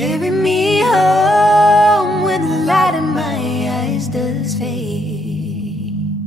Carry me home when the light in my eyes does fade.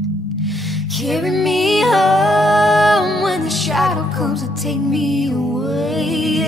Carry me home when the shadow comes to take me away.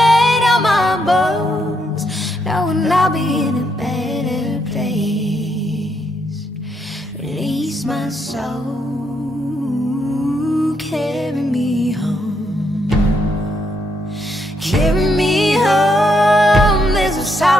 Lay down my bones, knowing I'll be in a better place. Release my soul, carry me home. Carry me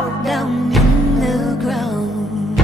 there's down in the ground.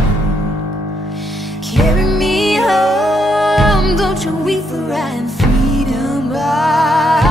Carry me home, don't you weep for I am freedom bound.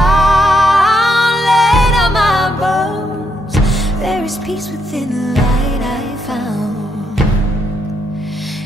Lay down my bones, there is peace within the light I found.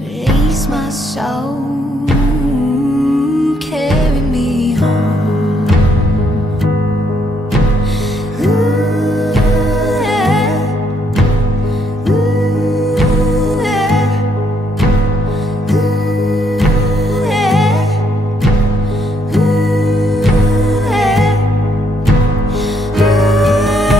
Release my soul,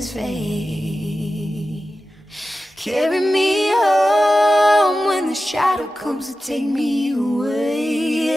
eyes does fade. Carry me home when the shadow comes to take me away.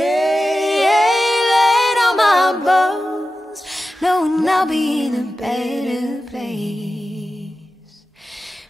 Lay down my bones, knowing I'll be in a better place.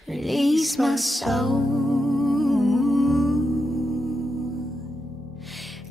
Release my soul.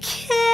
Carry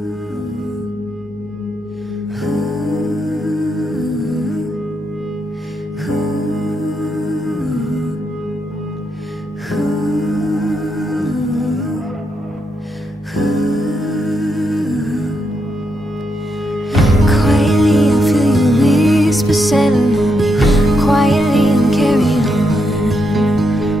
Whisper but quietly and carry on.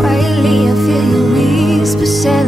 Quietly, I feel your whisper settle.